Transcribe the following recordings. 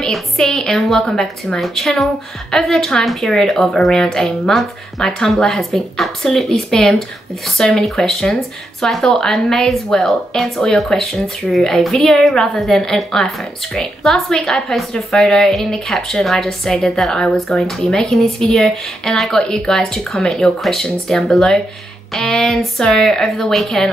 fam, it's Cee and welcome back to my channel. Over the time period of around a month, my Tumblr has been absolutely spammed with so many questions. So I thought I may as well answer all your questions through a video rather than an iPhone screen. Last week I posted a photo and in the caption I just stated that I was going to be making this video and I got you guys to comment your questions down below and so over the weekend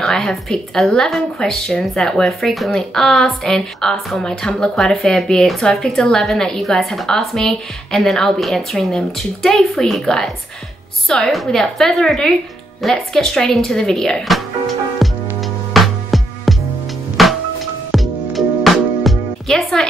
I have picked 11 questions that were frequently asked and asked on my Tumblr quite a fair bit. So I've picked 11 that you guys have asked me and then I'll be answering them today for you guys. So without further ado, let's get straight into the video.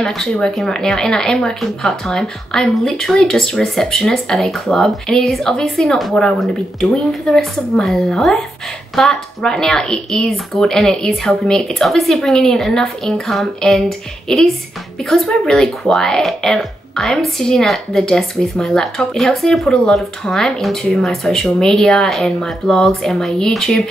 Am actually working right now and I am working part-time. I'm literally just a receptionist at a club and it is obviously not what I want to be doing for the rest of my life. But right now it is good and it is helping me. It's obviously bringing in enough income and it is because we're really quiet and I'm sitting at the desk with my laptop. It helps me to put a lot of time into my social media and my blogs and my YouTube.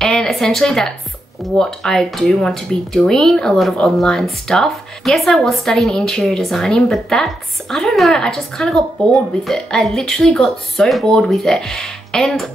And essentially that's what I do want to be doing, a lot of online stuff. Yes, I was studying interior designing, but that's, I don't know, I just kind of got bored with it. I literally got so bored with it. And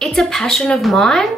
it's a passion of mine,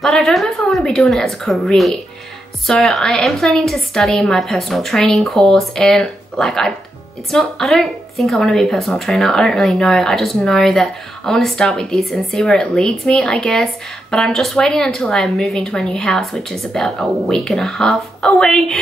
but I don't know if I want to be doing it as a career. So I am planning to study my personal training course and like I, it's not, I don't think I want to be a personal trainer. I don't really know. I just know that I want to start with this and see where it leads me, I guess. But I'm just waiting until I move into my new house, which is about a week and a half away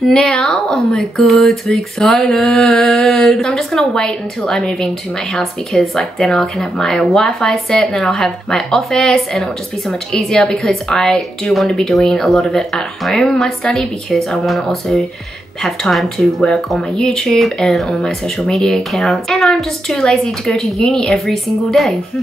now. Oh my god, so excited. So I'm just going to wait until I move into my house because like then I can have my Wi-Fi set and then I'll have my office and it'll just be so much easier because I do want to be doing a lot of it at home, my study, because I want to also have time to work on my YouTube and on my social media accounts. And I'm just too lazy to go to uni every single day.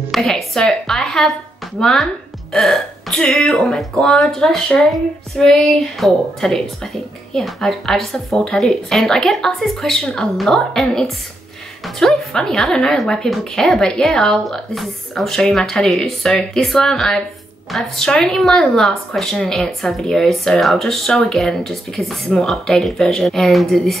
okay, so I have one, uh, two, oh my god, did I show? Three, four tattoos, I think. Yeah, I, I just have four tattoos. And I get asked this question a lot and it's it's really funny. I don't know why people care, but yeah, I'll this is I'll show you my tattoos. So this one I've I've shown in my last question and answer video, so I'll just show again just because this is a more updated version and this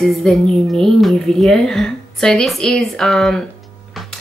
is the new me, new video. so this is, um,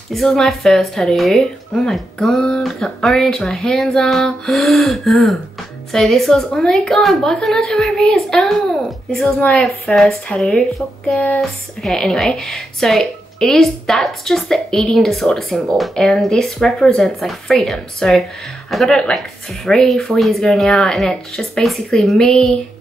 this was my first tattoo. Oh my god, look how orange my hands are. so this was, oh my god, why can't I turn my ears out? This was my first tattoo, focus. Okay, anyway, so it is that's just the eating disorder symbol and this represents like freedom so I got it like three, four years ago now and it's just basically me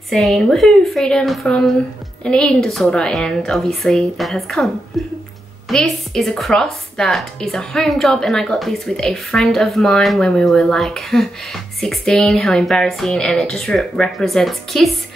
saying woohoo freedom from an eating disorder and obviously that has come. this is a cross that is a home job and I got this with a friend of mine when we were like 16, how embarrassing and it just re represents kiss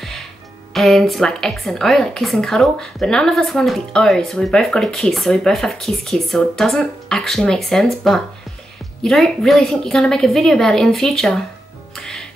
and like X and O, like kiss and cuddle, but none of us wanted the O, so we both got a kiss, so we both have kiss kiss, so it doesn't actually make sense, but you don't really think you're gonna make a video about it in the future.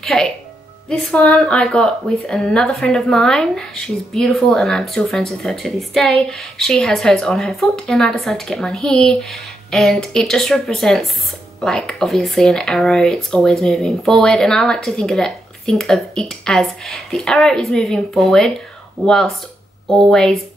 Okay, this one I got with another friend of mine. She's beautiful and I'm still friends with her to this day. She has hers on her foot and I decided to get mine here. And it just represents like obviously an arrow, it's always moving forward. And I like to think of it, think of it as the arrow is moving forward whilst always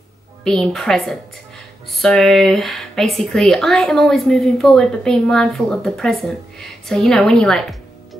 being present. So basically, I am always moving forward, but being mindful of the present. So, you know, when you like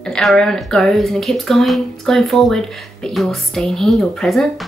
an arrow and it goes and it keeps going, it's going forward, but you're staying here, you're present,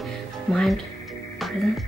mind, present.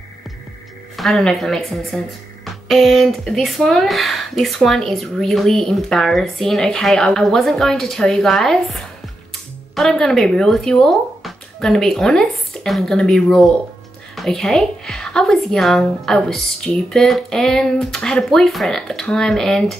I don't know if that makes any sense. And this one, this one is really embarrassing, okay? I, I wasn't going to tell you guys, but I'm gonna be real with you all. I'm gonna be honest and I'm gonna be raw okay? I was young, I was stupid, and I had a boyfriend at the time, and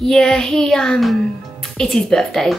yeah, he, um, it's his birthday.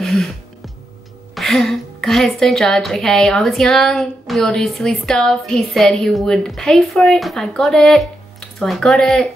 Guys, don't judge, okay? I was young, we all do silly stuff. He said he would pay for it if I got it, so I got it.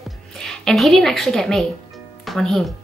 And he didn't actually get me on him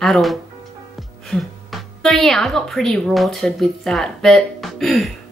at all. So yeah, I got pretty rorted with that, but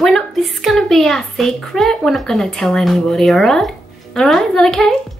We're not, this is gonna be our secret. We're not gonna tell anybody, all right? All right, is that okay?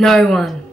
No one.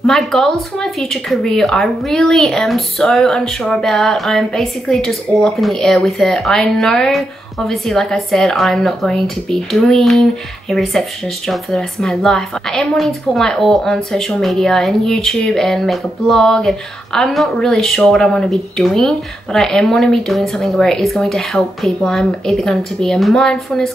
My goals for my future career, I really am so unsure about. I'm basically just all up in the air with it. I know, obviously, like I said, I'm not going to be doing a receptionist job for the rest of my life. I am wanting to put my all on social media and YouTube and make a blog and I'm not really sure what I want to be doing, but I am want to be doing something where it is going to help people. I'm either going to be a mindfulness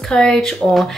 coach or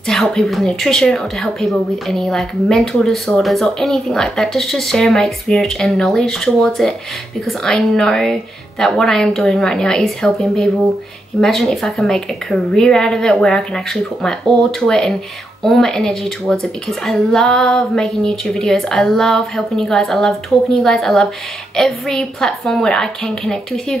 to help people with nutrition or to help people with any like mental disorders or anything like that. Just to share my experience and knowledge towards it because I know that what I am doing right now is helping people. Imagine if I can make a career out of it where I can actually put my all to it and all my energy towards it because I love making YouTube videos. I love helping you guys. I love talking to you guys. I love every platform where I can connect with you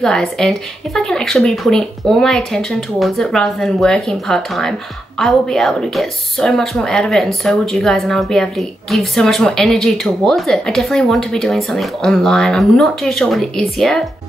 guys. And if I can actually be putting all my attention towards it rather than working part-time, I will be able to get so much more out of it and so would you guys and I will be able to give so much more energy towards it. I definitely want to be doing something online. I'm not too sure what it is yet.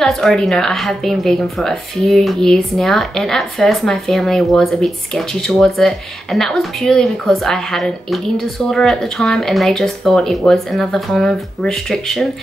Guys already know, I have been vegan for a few years now and at first my family was a bit sketchy towards it and that was purely because I had an eating disorder at the time and they just thought it was another form of restriction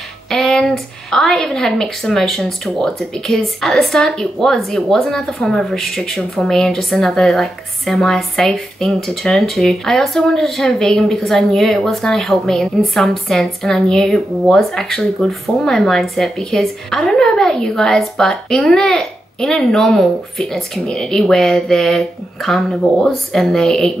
and I even had mixed emotions towards it because at the start it was it was another form of restriction for me and just another like semi-safe thing to turn to. I also wanted to turn vegan because I knew it was going to help me in, some sense and I knew it was actually good for my mindset because I don't know about you guys but in the in a normal fitness community where they're carnivores and they eat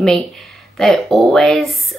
meat they always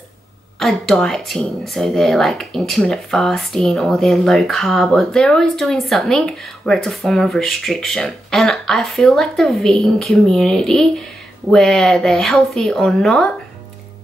are dieting. So they're like intermittent fasting or they're low carb or they're always doing something where it's a form of restriction. And I feel like the vegan community where they're healthy or not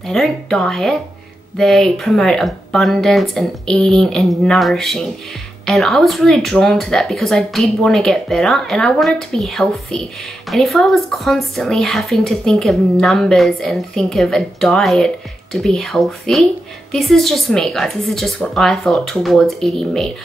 they don't diet. They promote abundance and eating and nourishing. And I was really drawn to that because I did want to get better and I wanted to be healthy. And if I was constantly having to think of numbers and think of a diet to be healthy. This is just me, guys. This is just what I thought towards eating meat.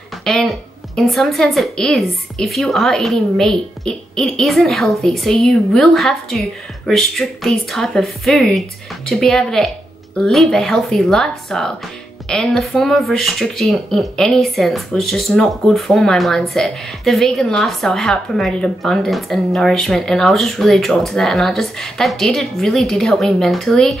And in some sense it is. If you are eating meat, it, it isn't healthy. So you will have to restrict these type of foods to be able to live a healthy lifestyle and the form of restricting in any sense was just not good for my mindset. The vegan lifestyle, how it promoted abundance and nourishment and I was just really drawn to that and I just, that did, it really did help me mentally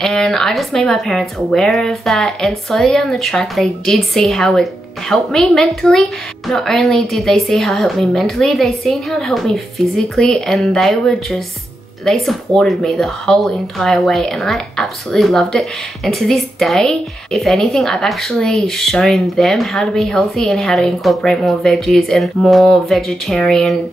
and I just made my parents aware of that and slowly down the track they did see how it helped me mentally. Not only did they see how it helped me mentally, they seen how it helped me physically and they were just they supported me the whole entire way and I absolutely loved it. And to this day, if anything, I've actually shown them how to be healthy and how to incorporate more veggies and more vegetarian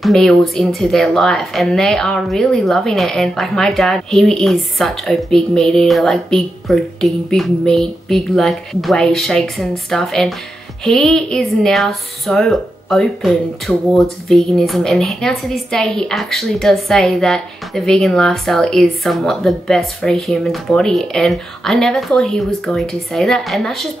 meals into their life. And they are really loving it. And like my dad, he is such a big meat eater, like big protein, big meat, big like whey shakes and stuff. And he is now so open towards veganism and now to this day he actually does say that the vegan lifestyle is somewhat the best for a human's body and I never thought he was going to say that and that's just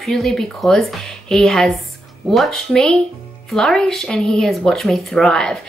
purely because he has watched me flourish and he has watched me thrive.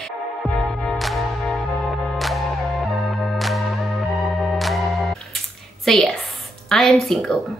So yes, I am single.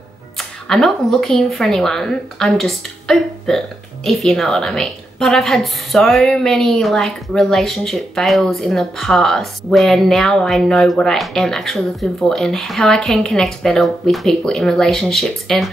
I'm not looking for anyone, I'm just open, if you know what I mean. But I've had so many like relationship fails in the past where now I know what I am actually looking for and how I can connect better with people in relationships. And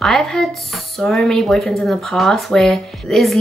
I've had so many boyfriends in the past where there's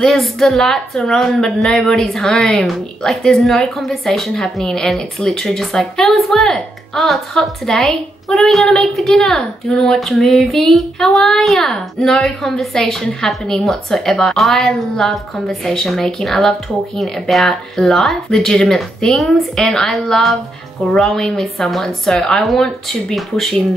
there's the lights are on but nobody's home. Like there's no conversation happening and it's literally just like, how was work? Oh, it's hot today. What are we gonna make for dinner? Do you wanna watch a movie? How are ya? No conversation happening whatsoever. I love conversation making. I love talking about life, legitimate things, and I love growing with someone. So I want to be pushing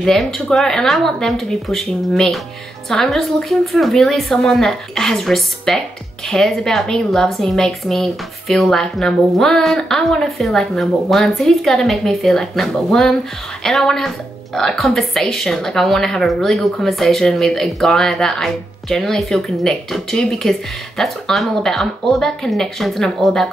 them to grow and I want them to be pushing me. So I'm just looking for really someone that has respect, cares about me, loves me, makes me feel like number one. I want to feel like number one. So he's got to make me feel like number one. And I want to have a conversation. Like I want to have a really good conversation with a guy that I generally feel connected to because that's what I'm all about. I'm all about connections and I'm all about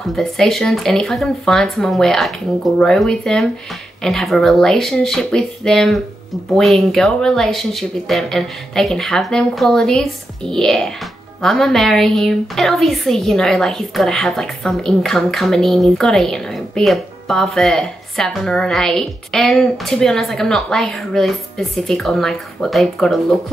conversations. And if I can find someone where I can grow with them, and have a relationship with them boy and girl relationship with them and they can have them qualities yeah I'ma marry him. And obviously, you know, like he's gotta have like some income coming in. He's gotta, you know, be above a seven or an eight. And to be honest, like I'm not like really specific on like what they've gotta look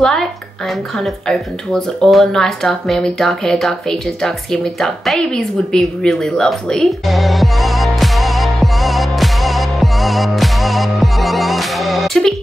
like. I'm kind of open towards it all. A nice dark man with dark hair, dark features, dark skin with dark babies would be really lovely.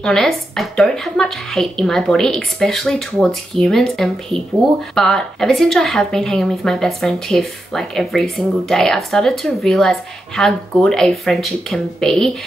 Honest, I don't have much hate in my body, especially towards humans and people. But ever since I have been hanging with my best friend Tiff like every single day, I've started to realize how good a friendship can be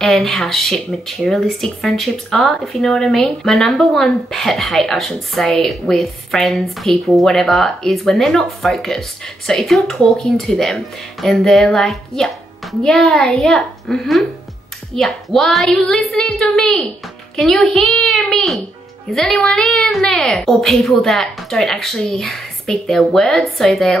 and how shit materialistic friendships are, if you know what I mean. My number one pet hate, I should say, with friends, people, whatever, is when they're not focused. So if you're talking to them and they're like, yeah, yeah, yeah, mm-hmm, yeah. Why are you listening to me? Can you hear me? Is anyone in there? Or people that don't actually speak their words, so they're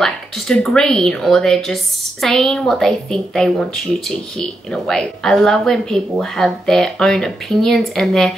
like just agreeing or they're just saying what they think they want you to hear in a way. I love when people have their own opinions and they're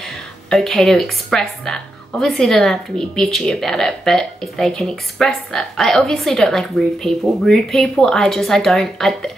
okay to express that. Obviously they don't have to be bitchy about it, but if they can express that. I obviously don't like rude people. Rude people, I just, I don't, I,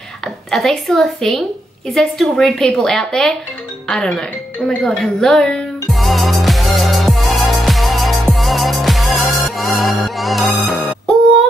are they still a thing? Is there still rude people out there? I don't know. Oh my god, hello.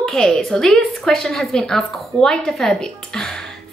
Okay, so this question has been asked quite a fair bit.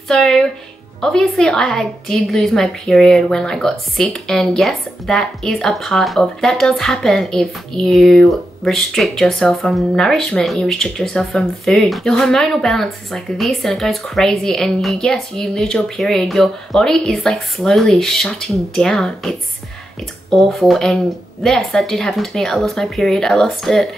So Obviously, I did lose my period when I got sick and yes, that is a part of, that does happen if you restrict yourself from nourishment, you restrict yourself from food. Your hormonal balance is like this and it goes crazy and you, yes, you lose your period. Your body is like slowly shutting down. It's it's awful and yes that did happen to me i lost my period i lost it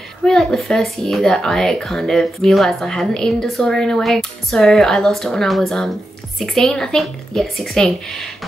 probably like the first year that i kind of realized i had an eating disorder in a way so i lost it when i was um 16 I think. Yeah 16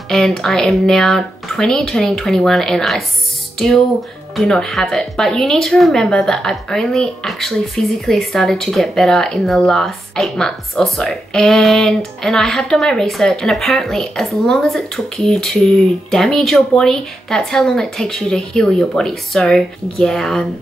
and I am now 20 turning 21 and I still do not have it. But you need to remember that I've only actually physically started to get better in the last eight months or so. And and I have done my research and apparently as long as it took you to damage your body that's how long it takes you to heal your body. So yeah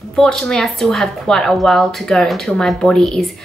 unfortunately I still have quite a while to go until my body is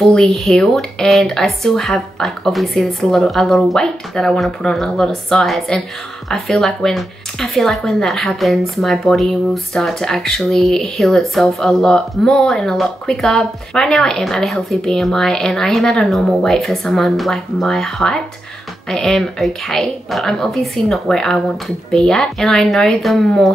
fully healed and I still have like obviously there's a lot of a lot of weight that I want to put on a lot of size and I feel like when I feel like when that happens my body will start to actually heal itself a lot more and a lot quicker. Right now I am at a healthy BMI and I am at a normal weight for someone like my height. I am okay, but I'm obviously not where I want to be at. And I know the more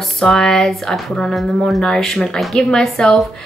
size I put on and the more nourishment I give myself,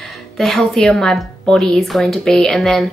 the healthier my body is going to be and then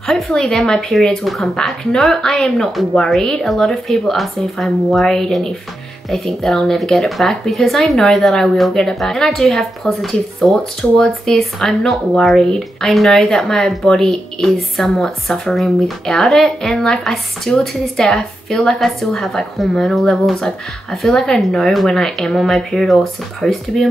hopefully then my periods will come back. No, I am not worried. A lot of people ask me if I'm worried and if they think that I'll never get it back because I know that I will get it back. And I do have positive thoughts towards this. I'm not worried. I know that my body is somewhat suffering without it. And like I still to this day, I feel like I still have like hormonal levels. Like I feel like I know when I am on my period or supposed to be on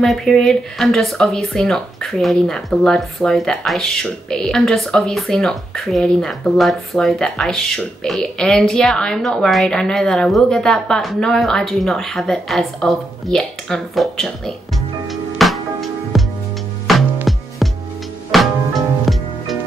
my period. I'm just obviously not creating that blood flow that I should be. I'm just obviously not creating that blood flow that I should be. And yeah, I'm not worried. I know that I will get that, but no, I do not have it as of yet, unfortunately.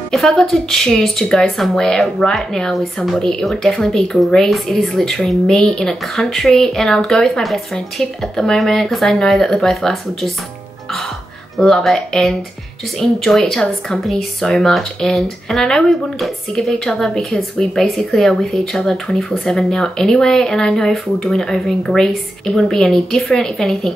If I got to choose to go somewhere right now with somebody, it would definitely be Greece. It is literally me in a country and I would go with my best friend Tiff at the moment because I know that the both of us would just oh, love it and just enjoy each other's company so much and and I know we wouldn't get sick of each other because we basically are with each other 24 7 now anyway and I know if we are doing it over in Greece it wouldn't be any different if anything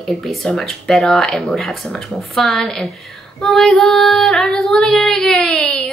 it'd be so much better and we would have so much more fun and Oh my god, I just want to go to Greece.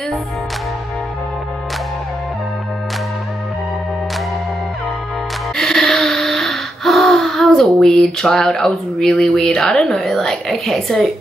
Weird child. I was really weird. I don't know, like, okay, so,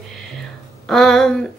um,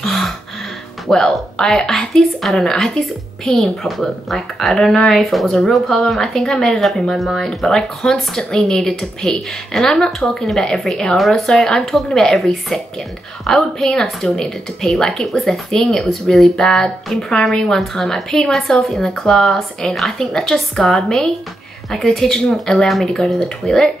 well, I, I had this, I don't know, I had this peeing problem. Like, I don't know if it was a real problem. I think I made it up in my mind, but I constantly needed to pee. And I'm not talking about every hour or so, I'm talking about every second. I would pee and I still needed to pee. Like, it was a thing, it was really bad. In primary, one time I peed myself in the class, and I think that just scarred me. Like the teacher didn't allow me to go to the toilet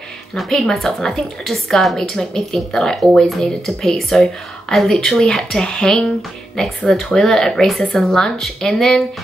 and I peed myself and I think that just scarred me to make me think that I always needed to pee. So I literally had to hang next to the toilet at recess and lunch and then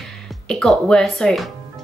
it got worse. So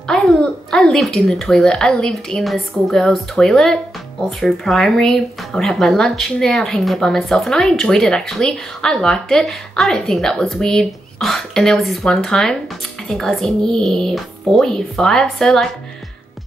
I, I lived in the toilet. I lived in the schoolgirls toilet all through primary. I would have my lunch in there, I'd hang there by myself and I enjoyed it actually. I liked it. I don't think that was weird. Oh, and there was this one time, I think I was in year four, year five. So like,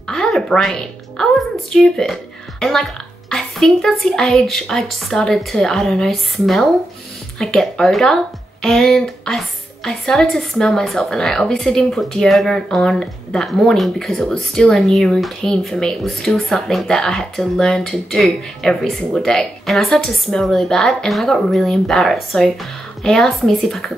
I had a brain. I wasn't stupid. And like, I think that's the age I started to, I don't know, smell, like get odor. And I I started to smell myself and I obviously didn't put deodorant on that morning because it was still a new routine for me. It was still something that I had to learn to do every single day. And I started to smell really bad and I got really embarrassed. So I asked Missy if I could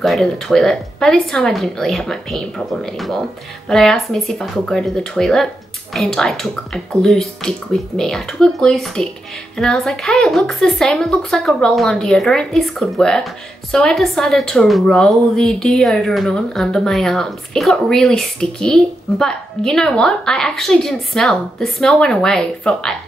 go to the toilet. By this time I didn't really have my peeing problem anymore. But I asked Missy if I could go to the toilet and I took a glue stick with me. I took a glue stick and I was like, hey, it looks the same. It looks like a roll-on deodorant. This could work. So I decided to roll the deodorant on under my arms. It got really sticky, but you know what? I actually didn't smell. The smell went away from, I,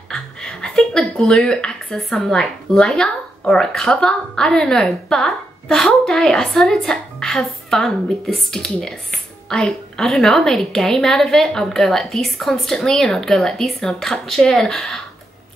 I think the glue acts as some like layer or a cover. I don't know, but the whole day I started to have fun with the stickiness. I, I don't know, I made a game out of it. I would go like this constantly and I'd go like this and I'd touch it and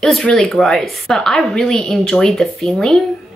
it was really gross. But I really enjoyed the feeling.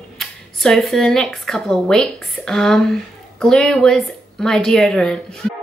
So for the next couple of weeks, um, glue was my deodorant.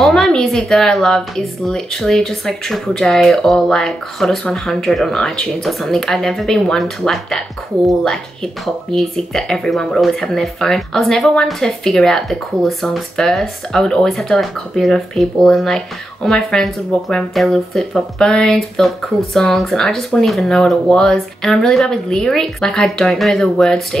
All my music that I love is literally just like Triple J or like Hottest 100 on iTunes or something. I've never been one to like that cool like hip hop music that everyone would always have on their phone. I was never one to figure out the coolest songs first. I would always have to like copy it off people and like all my friends would walk around with their little flip-flop phones with all the cool songs and I just wouldn't even know what it was. And I'm really bad with lyrics. Like I don't know the words to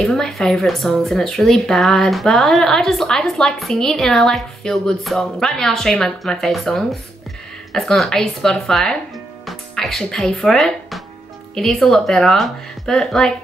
even my favorite songs and it's really bad but I just I just like singing and I like feel good songs. Right now I'll show you my, my fave songs. That's gonna, I use Spotify. I actually pay for it. It is a lot better, but like,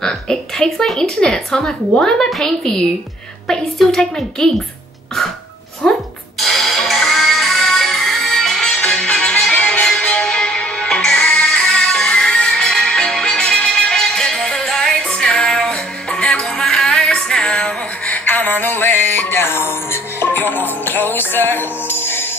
uh, it takes my internet. So I'm like, why am I paying for you? But you still take my gigs. what?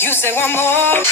You say one more.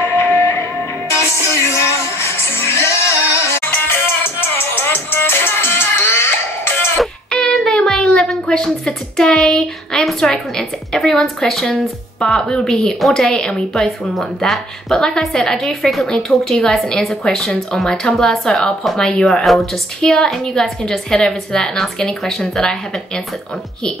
Answer everyone's questions, but we would be here all day and we both wouldn't want that. But like I said, I do frequently talk to you guys and answer questions on my Tumblr, so I'll pop my URL just here and you guys can just head over to that and ask any questions that I haven't answered on here.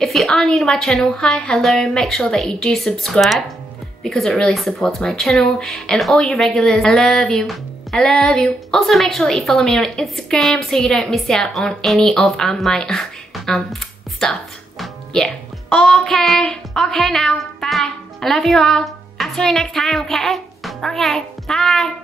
If you are new to my channel, hi, hello, make sure that you do subscribe because it really supports my channel. And all you regulars, I love you. I love you. Also make sure that you follow me on Instagram so you don't miss out on any of um, my um, stuff. Yeah. Okay, okay now, bye. I love you all. I'll see you next time, okay? Okay, bye.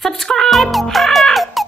Subscribe! Hi.